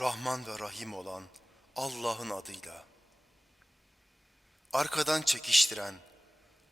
Rahman ve Rahim olan Allah'ın adıyla. Arkadan çekiştiren,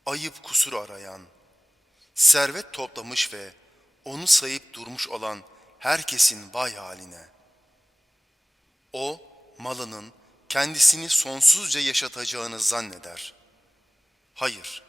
ayıp kusur arayan, servet toplamış ve onu sayıp durmuş olan herkesin vay haline. O malının kendisini sonsuzca yaşatacağını zanneder. Hayır,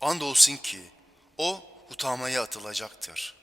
andolsun ki o hutamaya atılacaktır.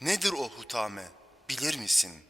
Nedir o hutame bilir misin?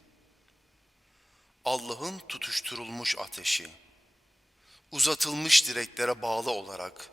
Allah'ın tutuşturulmuş ateşi, uzatılmış direklere bağlı olarak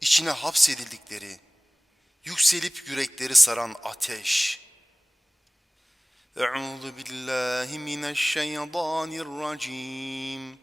içine hapsedildikleri, yükselip yürekleri saran ateş. Euzu billahi mineşşeytanirracim.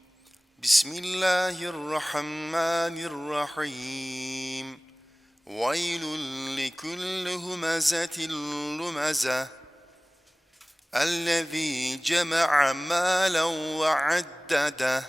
Bismillahirrahmanirrahim. Veylül likulli humezetin lumezeh. الذي جمع مالا وعدده.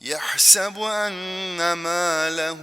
يحسب أن ماله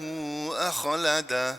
أخلده.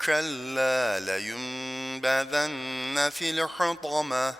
كلا لينبذن في الحطمة.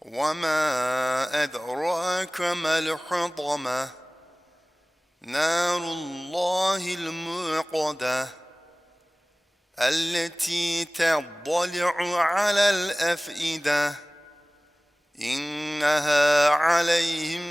وما أدراك ما الحطمة. نار الله الموقدة. التي تطلع على الأفئدة إنها عليهم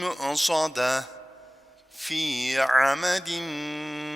مؤصدة في عمد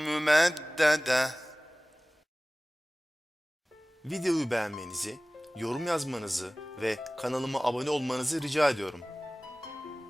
ممددة Videoyu beğenmenizi, yorum yazmanızı ve kanalıma abone olmanızı rica ediyorum.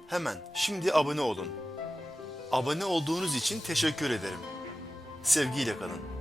Hemen şimdi abone olun. Abone olduğunuz için teşekkür ederim. Sevgiyle kalın.